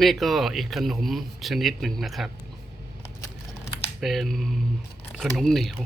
นี่ก็อีกขนมชนิดหนึ่งนะครับ เป็นขนมเหนียว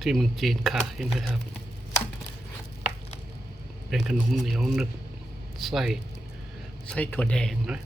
ที่เมืองจีนขายนะครับ เป็นขนมเหนียวนึบไส้ไส้ถั่วแดงนะ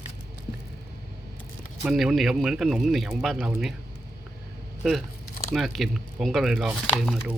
มันเหนียวเหนียวเหมือนขนมเหนียวบ้านเราเนี่ยเออน่ากิน ผมก็เลยลองซื้อมาดู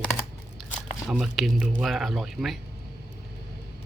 เอามากินดูว่าอร่อยไหม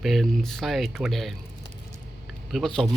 เป็นไส้ถั่วแดง หรือผสม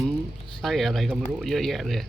ไส้อะไรก็ไม่รู้เยอะแยะเลย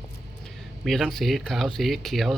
มีทั้งสีขาวสีเขียว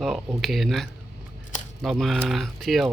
ก็โอเคนะ เรามาเที่ยว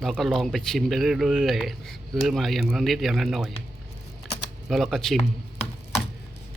เราก็ลองไปชิมไปเรื่อยๆซื้อมาอย่างละนิดอย่างละหน่อย แล้วเราก็ชิม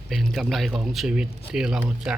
เป็นกำไรของชีวิตที่เราจะ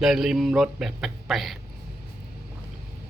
ได้ริมรสแบบแปลก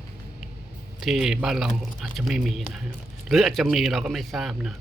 ๆที่บ้านเราอาจจะไม่มีนะฮะหรืออาจจะมีเราก็ไม่ทราบนะ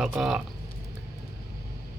เราก็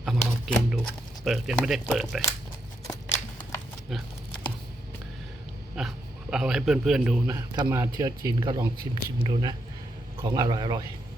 เอามาลองกินดู เปิดยังไม่ได้เปิดเลยนะอะเอาให้เพื่อนๆดูนะ ถ้ามาเที่ยวจีนก็ลองชิมชิมๆดูนะ ของอร่อยๆ